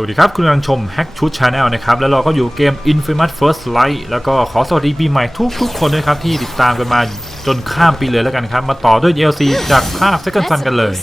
วัสดีครับ คุณกำลังชม Hack ชุด Channel นะครับ แล้วเราก็อยู่เกม Infamous First Light แล้วก็ขอสวัสดีปีใหม่ทุกทุกๆคนด้วยครับ ที่ติดตามกันมาจนข้ามปีเลยแล้วกันครับ มาต่อด้วย DLC จากภาค Second Son กันเลย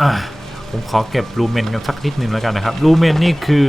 อะผมขอเก็บรูเมนกันสักนิดนึงแล้วกันนะครับรูเมนนี่คือ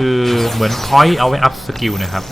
เหมือนพอยต์เอาไว้อัพสกิลนะครับ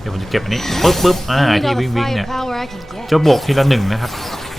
เดี๋ยวผมจะเก็บอันนี้ปึ๊บปึ๊บอ่า I need ที่ all วิ่ง the วิ่งเนี่ย firepower I can get. จะบวกทีละหนึ่งนะครับ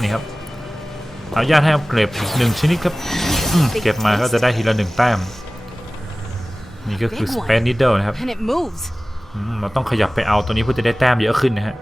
นี่ครับอนุญาตให้อัพเกรดอีกหนึ่งชนิดครับอืมเก็บมาก็จะได้ทีละหนึ่งแต้ม นี่ก็คือ Space Needle นะครับ And it moves. อืมเราต้องขยับไปเอาตัวนี้เพื่อจะได้แต้มเยอะขึ้นนะฮะ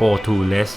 Go to less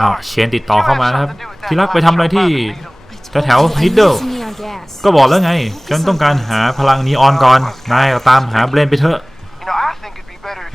อ้าวเชนติดต่อเข้ามานะครับ ที่รักไปทำอะไรที่ I told แถว you I Needle need some neon gas. ก็บอกแล้วไง ฉันต้องการหาพลังนีออนก่อน นายก็ตามหาเบรนไปเถอะ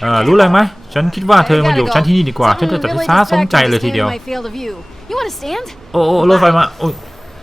เออรู้อะไรไหมฉันคิดว่าเธอมาอยู่กับฉันที่นี่ดีกว่า ฉันจะจัดช้าสมใจเลยทีเดียว My field of view. You want to stand? โอ้โอ้รถไฟมาโอ้ย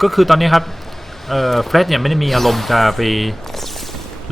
ก็คือตอนนี้ครับ เอ่อเฟรดเนี่ยไม่ได้มีอารมณ์จะไป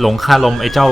หลงคาลมไอ้เจ้า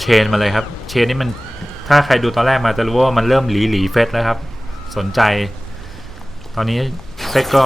เชนมาเลยครับ เชนนี่มันถ้าใครดูตอนแรกมาจะรู้ว่ามันเริ่มหลีหลีเฟรดแล้วครับ สนใจ ตอนนี้เฟรดก็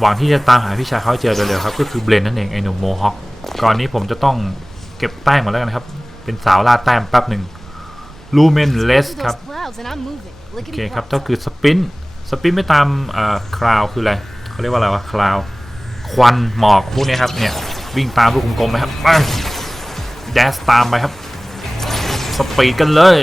หวังที่จะตามหาพี่ชายเขาให้เจอเร็วๆครับ ก็คือเบรนนั่นเองไอ้หนุ่มโมฮอคก่อนนี้ผมจะต้องเก็บแต้มก่อนแล้วกันครับ เป็นสาวล่าแต้มแป๊บหนึ่งลูเมนเลส Look at ครับ those clouds and I'm moving. โอ Lickety เคครับ pop. ก็คือสปินสปินไม่ตามอ่าคลาวคืออะไรเขาเรียกว่าอะไรวะคลาว ควันหมอกพวกนี้ครับเนี่ยวิ่งตามลูกกลมๆไปครับไปแดสตามไปครับ สปีดกันเลย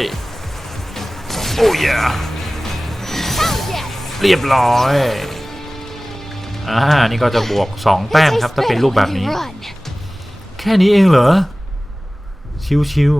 โอ้ย Yes. เรียบร้อยอ่านี่ก็จะบวก 2 แต้มครับ ถ้าเป็นรูปแบบนี้ Run. แค่นี้เองเหรอ ชิว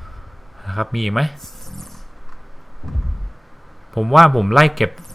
ๆนะครับมีอีกไหมผมว่าผมไล่เก็บเ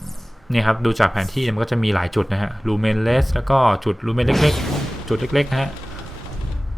นี่ยครับดูจากแผนที่มันก็จะมีหลายจุดนะฮะลูเมนเลสแล้วก็จุดลูเมนเล็กๆ จุดเล็กๆนะฮะ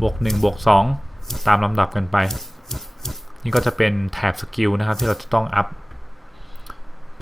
บวกหนึ่งบวกสองตามลำดับกันไป นี่ก็จะเป็นแถบสกิลนะครับที่เราจะต้องอัพ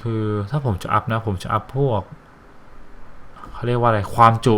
คือถ้าผมจะอัพนะผมจะอัพพวกเขาเรียกว่าอะไรความจุ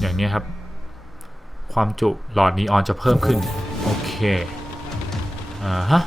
อย่างนี้ครับ ความจุหลอดนีออนจะเพิ่มขึ้น โอเคอ่าฮะ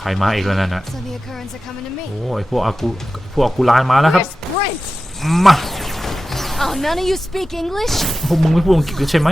ใครมาอีกแล้วนั่นนะ So the occurrence are coming to me. โอ้ยพวกอากูพวกอากูลานมาแล้วครับ We're sprint. มา Oh, none of you speak English? พวกมึงไม่พูดอังกฤษกันใช่ไหม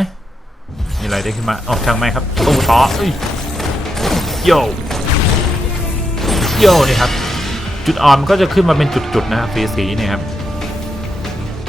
มีอะไรได้ขึ้นมาอ๋อทางแม่งครับตู้ต่อเอ้ยโยโยนี่ครับ จุดอ่อนมันก็จะขึ้นมาเป็นจุดๆนะครับสีสีๆเนี่ยครับ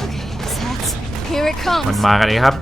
Okay, Sats. Here it มัน comes. มากันเองครับ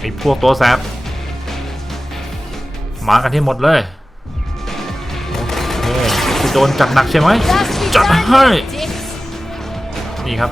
ไอ้พวกตัวแซบมากันที่หมดเลยโอเค จะโดนจัดหนักใช่ไหม Fast be Chặt done, hơi. dicks. นี่ครับ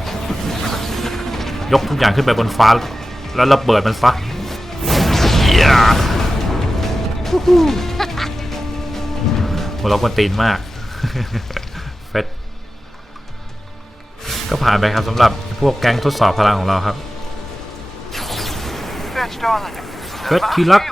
ยกทุกอย่างขึ้นไปบนฟ้า แล้วระเบิดมันซะอย่าหัวเราะกวนตีนมากเฟสก็ผ่านไปครับสำหรับพวกแก๊งทดสอบพลังของเราครับเฟร็ดที่รัก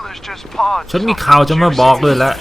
ฉันมีข่าวจะมาบอกด้วยแหละ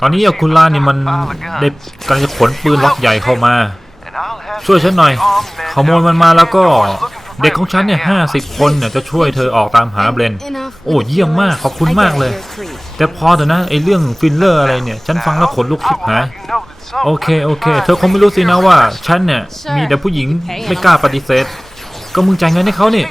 ตอนนี้อากุล่านี่มันได้กำลังจะขนปืนล็อกใหญ่เข้ามา ช่วยฉันหน่อยขโมยมันมาแล้วก็เด็กของฉันเนี่ยห้าสิบคนเนี่ยจะช่วยเธอออกตามหาเบรนโอ้เยี่ยมมากขอบคุณมากเลย แต่พอเถอะนะไอเรื่องฟิลเลอร์อะไรเนี่ยฉันฟังแล้วขนลุกชิบหายโอเคโอเค เธอคงไม่รู้สินะว่าฉันเนี่ยมีแต่ผู้หญิงไม่กล้าปฏิเสธ ก็มึงจ่ายเงินให้เขานี่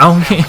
เอางี้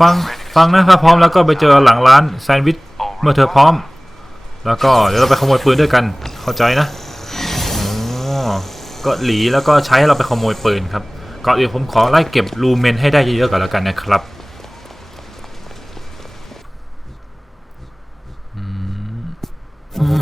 ฟังฟังนะถ้าพร้อมแล้วก็ไปเจอหลังร้านแซนด์วิช เมื่อเธอพร้อม แล้วก็เดี๋ยวเราไปขโมยปืนด้วยกัน เข้าใจนะอ๋อก็หลีแล้วก็ใช้เราไปขโมยปืนครับก่อนอื่นผมขอไล่เก็บลูเมนให้ได้เยอะๆก่อนแล้วกันนะครับอื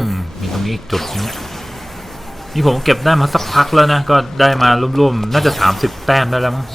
มมีตรงนี้อีกจุดนึงนี่ผมเก็บได้มาสักพักแล้วนะ ก็ได้มารวมๆน่าจะ 30 แต้มได้แล้วมั้ง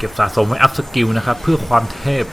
เก็บสะสมไว้อัพสกิลนะครับ เพื่อความเทพ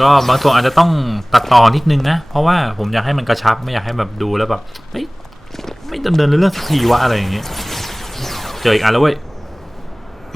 ก็บางส่วนอาจจะต้องตัดต่อนิดนึงนะ เพราะว่าผมอยากให้มันกระชับไม่อยากให้แบบดูแล้วแบบไม่ดำเนินเรื่องสักทีวะอะไรอย่างเงี้ยเจออีกอันแล้วเว้ย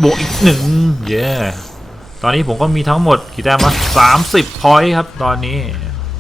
บวกอีกหนึ่งเย้ตอนนี้ผมก็มีทั้งหมดกี่แต้มวะสามสิบพอยต์ครับ ตอนนี้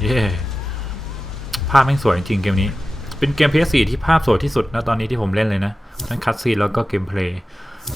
เย้ภาพแม่งสวยจริงเกมนี้ เป็นเกม PS4 ที่ภาพสวยที่สุดนะตอนนี้ที่ผมเล่นเลยนะทั้งคัตซีนแล้วก็เกมเพลย์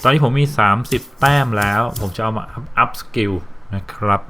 ตอนนี้ผมมี 30 แต้มแล้ว ผมจะเอามาอัพสกิลนะครับ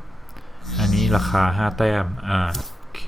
อันนี้ราคา 5 แต้ม อ่า โอเค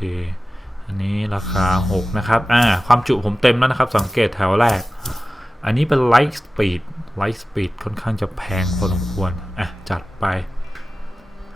อันนี้ราคา 6 นะครับ อ่า ความจุผมเต็มแล้วนะครับ สังเกตแถวแรก อันนี้เป็น Light Speed Light Speed ค่อนข้างจะแพงพอสมควร อะ จัดไป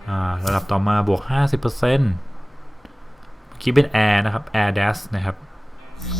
อ่า ระดับต่อมาบวก 50%เมื่อกี้เป็น Air นะครับ Air Dash นะครับ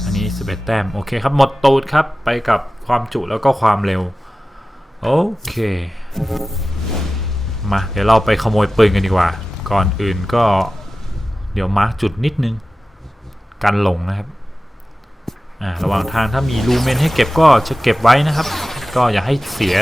อันนี้ 11 แต้ม โอเคครับ หมดตูดครับ ไปกับความจุแล้วก็ความเร็ว โอเค มา เดี๋ยวเราไปขโมยปืนกันดีกว่า ก่อนอื่นก็ เดี๋ยวมาร์กจุดนิดนึง กันหลงนะครับ อ่า ระหว่างทางถ้ามีรูเมนให้เก็บก็จะเก็บไว้นะครับ ก็อย่าให้เสีย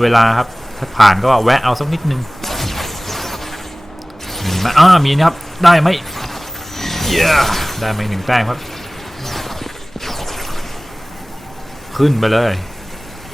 เวลาครับ ถ้าผ่านก็แวะเอาสักนิดนึง มีไหมอ่ามีนะครับ ได้ไหมเย้ได้ไหมหนึ่งแต้มครับ ขึ้นไปเลย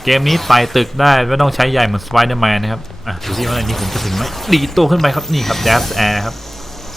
เกมนี้ไต่ตึกได้ไม่ต้องใช้ใหญ่เหมือนสไปเดอร์แมนนะครับ อะดูที่ว่าอันนี้ผมจะถึงไหมดีตัวขึ้นไปครับนี่ครับ d ด s แอร์ครับ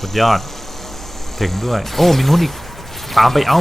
สุดยอด ถึงด้วย โอ้มีนู้นอีก ตามไปเอา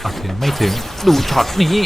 เอาถึงไม่ถึงดูช็อตนี้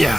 อย่า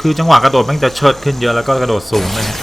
คือจังหวะกระโดดมันจะเชิดขึ้นเยอะแล้วก็กระโดดสูงเลยนะ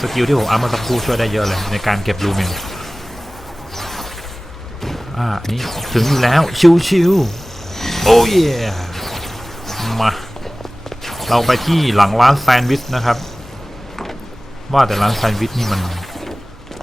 สกิลที่ผมอัพมาสักครู่ช่วยได้เยอะเลยในการเก็บรูเมนอ่านี้ถึงอยู่แล้วชิวๆโอ้เย่ มา เราไปที่หลังร้านแซนด์วิชนะครับ ว่าแต่ร้านแซนด์วิชนี่มัน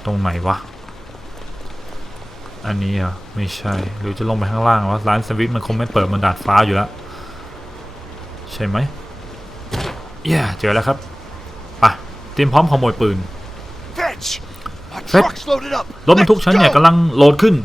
ตรงไหนวะ อันนี้เหรอะไม่ใช่ หรือจะลงไปข้างล่างวะร้านแซนด์วิชมันคงไม่เปิดบนดาดฟ้าอยู่แล้ว ใช่ไหมเย้เจอแล้วครับไปเตรียมพร้อมขโมยปืน Fetch! My Fetch. truck's loaded up. รถบรรทุกฉันเนี่ยกำลังโหลดขึ้น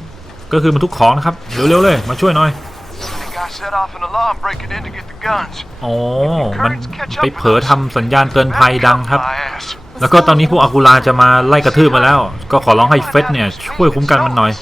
ก็คือบรรทุกของนะครับ เร็วๆเลย มาช่วยหน่อย Think I set off an alarm breaking in to get the guns. อ๋อ มันไปเผลอทำสัญญาณเตือนภัยดังครับ My ass. แล้วก็ตอนนี้พวกอากูราจะมาไล่กระทืบมาแล้ว ก็ขอร้องให้เฟสเนี่ยช่วยคุ้มกันมันหน่อย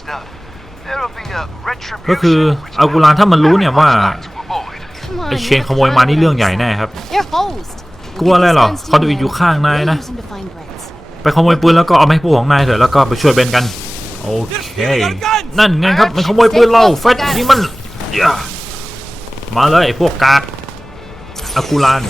There'll be a retribution ก็คือ which อากูราถ้ามันรู้เนี่ยว่า I'd like to avoid. Come on. ไอเชนขโมยมานี่เรื่องใหญ่แน่ครับ You're hosed. กลัวอะไรหรอเขาดูอยู่ข้างนายนะ We'll use them to find Brits. ไปขโมยปืนแล้วก็เอามาให้พวกของนายเถอะแล้วก็ไปช่วยเบนกัน โอเค นั่นไงครับมันขโมยปืนเราเฟสนี่มันอย่า มาเลยไอ้พวกกากอากูราน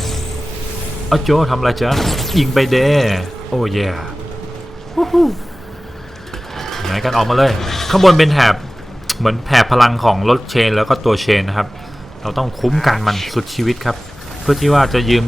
อาโจทำอะไรจ๊ะยิงไปเด้โอ้เย่ไหนกันออกมาเลย ข้างบนเป็นแถบเหมือนแถบพลังของรถเชนแล้วก็ตัวเชนนะครับ เราต้องคุ้มกันมันสุดชีวิตครับ เพื่อที่ว่าจะยืม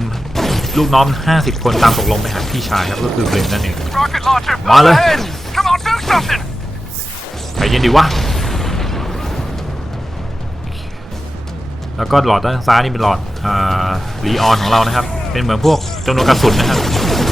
ลูกน้อง 50 คนตามตกลงไปหาพี่ชายครับก็คือเบรนนั่นเอง Rocket launcher, Mà up lên. ahead. Come on, do something. ใจเย็นดีวะ แล้วก็หลอดด้านซ้ายนี่เป็นหลอดอ่ารีออนของเรานะครับ เป็นเหมือนพวกจำนวนกระสุนนะครับ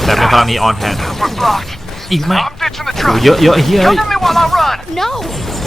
แต่เป็นพลังนีออนแทน We're blocked. อีกไหม I'm ditching the โอ้ truck. เยอะเยอะไอ้เฮ้ย Cover me while I run. No!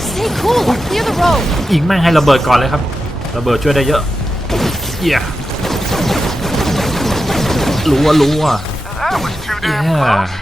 Stay cool. Clear the road. อีกแม่งให้ระเบิดก่อนเลยครับระเบิดช่วยได้เยอะเย้รู้ว่ารู้ว่า That was too เย้ damn close.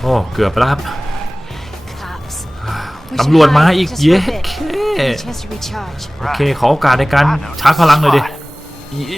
โอ้ เกือบไปแล้วครับ Cops. We ตำรวจ should มา hide อีก just เย้ for a bit. เค Get a chance to recharge. โอเค ขอโอกาสในการชาร์จพลังหน่อยดิ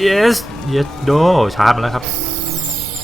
yes yes โดชาร์จมาแล้วครับ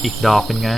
อีกดอกเป็นไง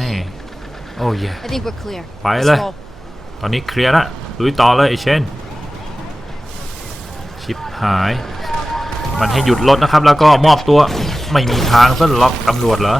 โอ้เย่ I think we're clear. Phải Let's lên. go. ตอนนี้เคลียร์ละลุยต่อเลยไอเชนชิปหาย มันให้หยุดรถนะครับ แล้วก็มอบตัวไม่มีทางซะล็อกตำรวจเหรอ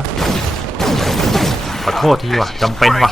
ขอโทษทีว่ะจำเป็นว่ะ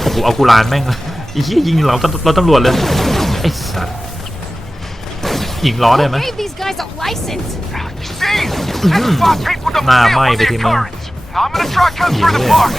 โอ้โหเอากูลานแม่งเลย ไอ้เหี้ยยิงเราเราตำรวจเลยไอ้สัสยิงล้อได้ไหม Who gave these guys a license? You see? That's why people don't Nah, steal mai from vậy the thì mừng. occurrence. Now I'm gonna try cut through the Yeah. park.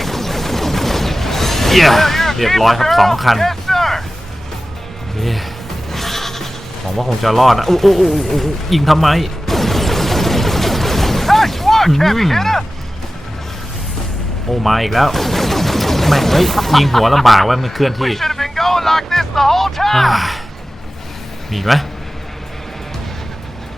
เย้ Yeah, you're a เรียบร้อยครับ keeper, สอง girl. คัน Yes, sir. เย้หวังว่าคงจะรอดนะโอ้โอ้โอ้โอ้โอ้ยิงทำไม Nice work, heavy Mm. hitter. โอ้มาอีกแล้วแม่งเฮ้ยยิงหัวลำบากไว้มันเคลื่อนที่ We should have been going like this the whole อ่า time. มีอีกไหม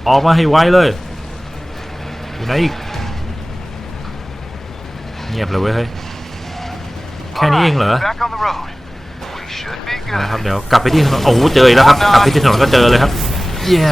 ออกมาให้ไวเลย อยู่ไหนอีก เงียบเลยเว้ยเฮ้ย แค่นี้เองเหรอ Back on the road. We should be นะครับ good. เดี๋ยวกลับไปที่ถนนโอ้โหเจออีกแล้วครับ กลับไปที่ถนนก็เจอเลยครับ เย้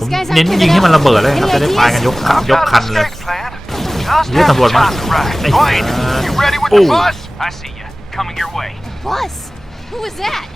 ผม These guys เน้น aren't ยิง giving ให้มัน up. ระเบิดเลยครับ Any จะได้ตายกัน ideas? ยก I've ยก got คัน an เลย escape plan. Just เรียก have ตำรวจมา time to ride. ไอ้ Dwayne, ห่า you ready with โอ้ the bus? I see you. Coming your way. Bus? Who was that?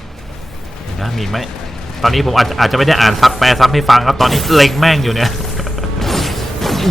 นะมีไหมตอนนี้ผมอาจจะอาจจะไม่ได้อ่านซับแปลซับให้ฟังครับตอนนี้เล็งแม่งอยู่เนี่ย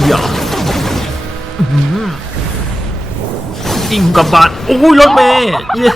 อย่าอื้อหือยิงกับบาดโอ้ยรถเมย์เย้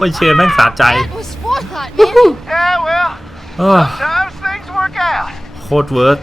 ไปเชนแม่งสะใจ That was forethought, man. Yeah, well, เออ times things work out. โคตรเวิร์ก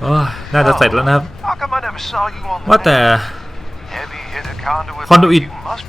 เออน่าจะเสร็จแล้วนะครับ How come I never saw you on the ว่าแต่ heavy hitter conduit? ค อนดูอิด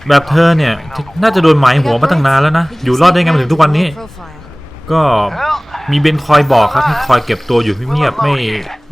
แบบเธอเนี่ยน่าจะโดนหมายหัวมาตั้งนานแล้วนะ อยู่รอดได้ไงมาถึงทุกวันนี้ ก็มีเบนคอยบอกครับให้คอยเก็บตัวอยู่เงียบๆไม่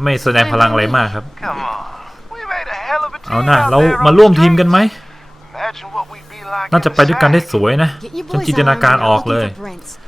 ไม่แสดงพลังอะไรมากครับ เอาหน้าเรามาร่วมทีมกันไหมน่าจะไปด้วยกันได้สวยนะ ฉันจินตนาการออกเลย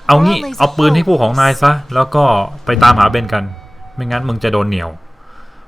เอางี้เอาปืนให้พวกของนายซะ แล้วก็ไปตามหาเบนกัน ไม่งั้นมึงจะโดนเหนียว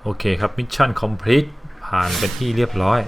โอเคครับมิชชั่นคอมพลีทผ่านเป็นที่เรียบร้อย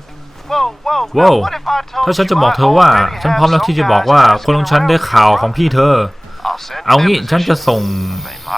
ว้าว now what if I told ถ้าฉัน you จะบอก I เธอว่า already ฉัน have พร้อมแล้วที่จะ some บอกว่า guys คนของฉันได้ข่าวของพี่เธอ I'll send เอา them งี้ฉันจะ positions. ส่ง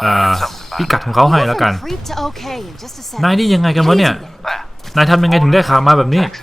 เอ่อพิกัดของเขาให้แล้วกัน You went from creep to okay in just a second. นายนี่ยังไงกันวะเนี่ย Well, นายทำยังไงถึงได้ข่าวมาแบบนี้ Texas.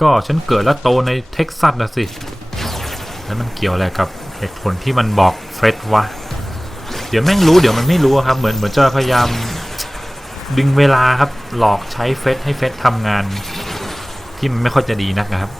ก็ฉันเกิดและโตในเท็กซัสนะสิ แล้วมันเกี่ยวอะไรกับเหตุผลที่มันบอกเฟร็ดวะ เดี๋ยวแม่งรู้เดี๋ยวมันไม่รู้ครับ เหมือนเหมือนจะพยายามดึงเวลาครับ หลอกใช้เฟร็ดให้เฟร็ดทำงาน ที่มันไม่ค่อยจะดีนักนะครับ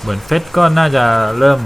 เหมือนเฟร็ดก็น่าจะเริ่ม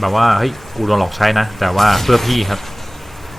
แบบว่าเฮ้ยกูโดนหลอกใช้นะ แต่ว่าเพื่อพี่ครับ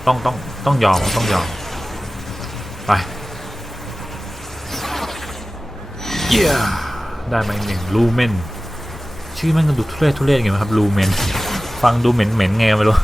ต้องต้องต้องยอมต้องยอม ไปเย้ได้มาอีกหนึ่งลูเมนชื่อม่งก็ดูทุเรศทุเรศไงครับลูเมนฟังดูเหม็นเหม็นไงไม่รู้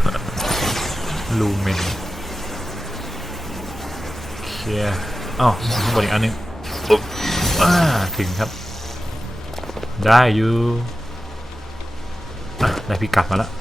ลูเมนโอเค อ้าวข้างบนอีกอันหนึงปุ๊บอ่าถึงครับ ได้อยู่อะได้พิกัดมาแล้ว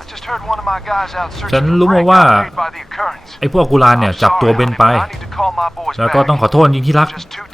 I just heard one of my guys out searching ฉัน for รู้มา Brent ว่า got buried by the occurrence. ไอ้พวกกูรานเนี่ยจับตัวเบนไป I need to call my boys แล้วก็ back. ต้องขอโทษจริงที่รัก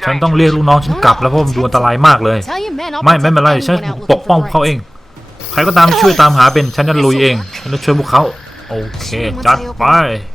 ฉันต้องเรียกลูกน้องฉันกลับแล้วเพราะมันดูอันตรายมากเลย Tell your men I'll ไม่ไม่เป็นไร protect ฉัน anyone out ป looking กป้อง for เขาเอง Brents. ใครก็ตามที่ช่วยตามหาเบนฉันจะลุยเองฉันจะช่วยพวกเขาโอเค จัดไป That'd be fast.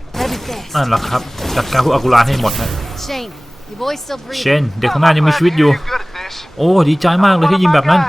นั่นแหละครับจัดการพวกอากุรานให้หมดนะ Shane, your boy's still เช breathing. นเด็กข้างหน้ายังมีชีวิตอยู่ You're good at this. โอ้ดีใจมากเลยที่ยิงแบบนั้น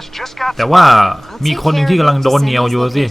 แต่ว่ามีคนหนึ่งที่กำลังโดนเหนียวอยู่สิ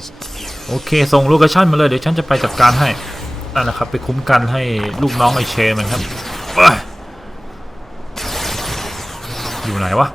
โอเคส่งโลเคชั่นมาเลยเดี๋ยวฉันจะไปจัดการให้นั่นนะครับไปคุ้มกันให้ลูกน้องไอเชนมันครับไปอยู่ไหนวะ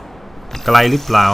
ไกลหรือเปล่า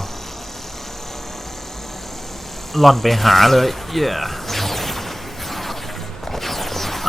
ล่อนไปหาเลยเย้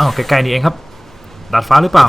อ้าวใกล้ๆนี่เองครับดาดฟ้าหรือเปล่า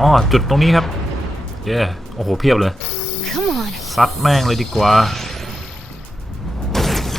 อ๋อจุดตรงนี้ครับเย้โอ้โหเพียบเลย Come on. ซัดแม่งเลยดีกว่า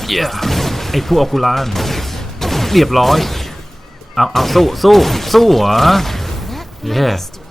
เย้ไอ้พวกอากุลานเรียบร้อยเอาเอาสู้สู้สู้เหรอ That Yeah. must do it.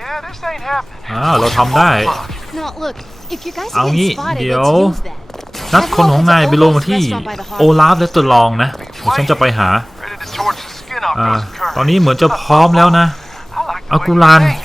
Yeah, this ain't happening. อ้าวเราทำได้ No, look, if you guys are เอางี้ getting spotted, เดี๋ยว let's use that. นัดคนของนายไปลงมาที่โอลาฟและตัวลองนะเดี๋ยวฉันจะไปหา Ready to torch the skin off อ่า those curtains. ตอนนี้เหมือนจะพร้อมแล้วนะ I like the อา way กุ you ลาน think.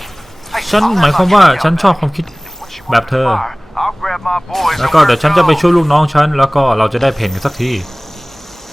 Hey, ฉัน I'll หมายความ have ว่า my ฉัน shotgun. ชอบความคิด Once you แบบ want เธอ fire, I'll grab my boys แล้วก็ and เดี๋ยว we'll ฉันจะไป go. ช่วยลูกน้องฉัน แล้วก็เราจะได้เพ่นกันสักที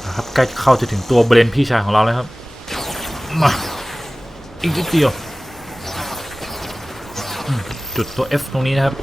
นะครับใกล้เข้าจะถึงตัวเบรนพี่ชายของเราแล้วครับ มา อีกนิดเดียวอืมจุดตัว F ตรงนี้นะครับ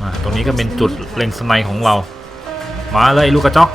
มาตรงนี้ก็เป็นจุดเล็งสไนของเรา มาเลยลูกกระจอก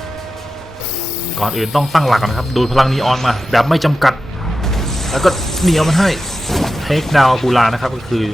ก่อนอื่นต้องตั้งหลักก่อนนะครับ ดูดพลังนีออนมา แบบไม่จำกัด แล้วก็เหนียวมันให้เทคดาวกูลานะครับก็คือ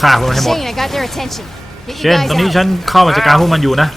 ฆ่าพวกมันให้หมด Shane, I got their attention. Get เช่ you น guys ตอนนี้ out. ฉันเข้ามาจัดการพวกมันอยู่นะ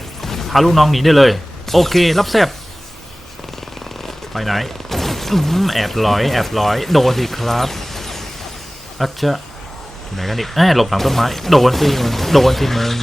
พาลูกน้องหนีได้เลย โอเครับแซบไปไหนอืมแอบลอยแอบลอย โดนสิครับอาจจะอยู่ไหนกันอีกแอบหลบหลังต้นไม้ โดนสิมึง โดนสิมึง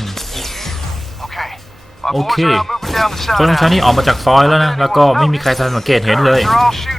Okay. My boys Okay. are out moving down the คนของฉันนี่ออกมาจากซอยแล้วนะ แล้วก็ไม่มีใครทันสังเกตเห็นเลย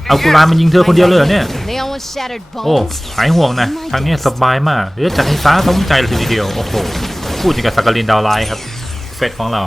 เอากุลามันยิงเธอคนเดียวเลยเหรอเนี่ย โอ้ หายห่วงนะ ทางนี้สบายมากเดี๋ยวจัดให้ฟ้าสมใจเลยทีเดียว โอ้โห พูดอย่างกับสักกลินดาวไลน์ครับ เฟสของเรา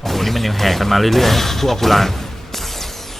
โอ้โห นี่มันยังแห่กันมาเรื่อยๆ พวกอากุลาน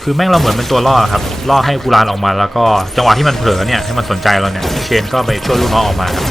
คือแม่งเราเหมือนเป็นตัวล่อครับ ล่อให้กุลานออกมา แล้วก็จังหวะที่มันเผลอเนี่ย ให้มันสนใจเราเนี่ย เชนก็ไปช่วยลูกน้องออกมาครับ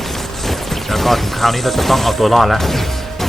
แล้วก็ถึงคราวนี้เราจะต้องเอาตัวรอดแล้ว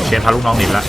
เชนพาลูกน้องหนีแล้ว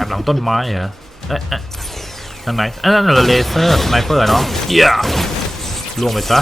อืมอืมไปแอบหลังต้นไม้เหรอเอ๊ะเอ๊ะทางไหนอันนั้นเหรอเลเซอร์สไนเปอร์เนาะเหี้ยล่วงไปซะ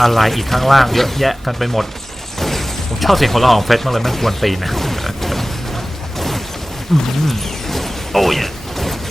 อะไรอีกข้างล่างเยอะแยะกันไปหมด ผมชอบเสียงของเราะของเฟสมากเลยไม่งควรตีนนะอืมโอ้ย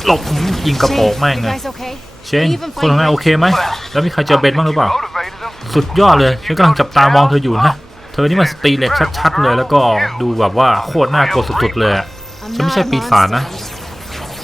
หลบอืมยิงกระโปรง Shane, แม่ง you เลย guys okay? เชนคนของนายโอเคไหมแล้วมีใครเจอเบนบ้างหรือเปล่า Motivated them. สุดยอดเลยฉันกำลังจับตามองเธออยู่นะ เธอนี่มันสตรีเหล็กชัดๆเลยแล้วก็ดูแบบว่าโคตรน่ากลัวสุดๆเลยอะ I'm ฉันไม่ not ใช่ a ปีศาจนะ monster.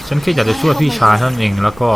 ฉันแค่อยากจะช่วยพี่ชายเท่านั้นเอง แล้วก็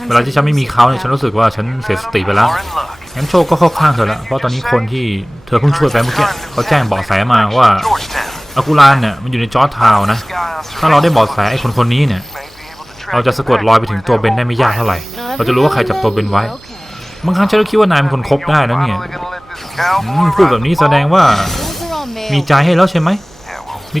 เวลาที่ฉันไม่มีเขาเนี่ย ฉันรู้สึกว่าฉันเสียสติไปแล้ว Are in luck. งั้นโชคก็เข้าข้างเธอแล้วเพราะตอนนี้คนที่เธอเพิ่งช่วยไปเมื่อกี้เขาแจ้งเบาะแสมาว่า Georgetown. อากูรานเนี่ยมันอยู่ในจอร์จทาวน์นะ This guy on ถ้าเราได้เบาะแสไอ้คนคนนี้เนี่ย may be able to track เราจะสะกดรอยไปถึงตัวเบนได้ไม่ยากเท่าไหร่ เราจะรู้ว่าใครจับตัวเบนไว้ Okay. บางครั้งฉันก็คิดว่านายเป็นคนคบได้นะเนี่ย Finally gonna let this อื cowboy มพูดแบบนี้แสดงว่า Those are all male. มีใจให้แล้วใช่ไหม Yeah, well, มี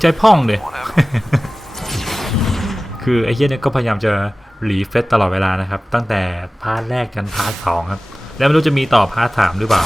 ใจพ่องเลย whatever. คือไอ้เหี้ยเนี่ยก็พยายามจะรีเฟซตลอดเวลานะครับ ตั้งแต่พาร์ทแรกจนพาร์ทสองครับ แล้วไม่รู้จะมีต่อพาร์ทสามหรือเปล่า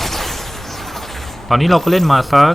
ตอนนี้เราก็เล่นมาสัก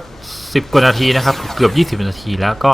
สิบกว่านาทีนะครับ เกือบ20นาทีแล้วก็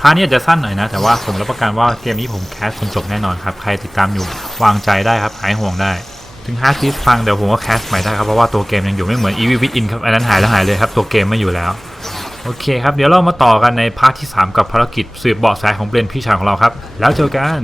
พาร์ทเนี้จะสั้นหน่อยนะ แต่ว่าผมรับประกันว่าเกมนี้ผมแคสจนจบแน่นอนครับ ใครติดตามอยู่วางใจได้ครับหายห่วงได้ถึงฮาร์ดดิสก์พังเดี๋ยวผมก็แคสใหม่ได้ครับ เพราะว่าตัวเกมยังอยู่ไม่เหมือน e v w i t in ครับอันนั้นหายแล้วหายเลยครับ ตัวเกมไม่อยู่แล้ว โอเคครับ เดี๋ยวเรามาต่อกันในพาร์ทที่ 3 กับภารกิจสืบเบาะแสของเบรนพี่ชายของเราครับ แล้วเจอกัน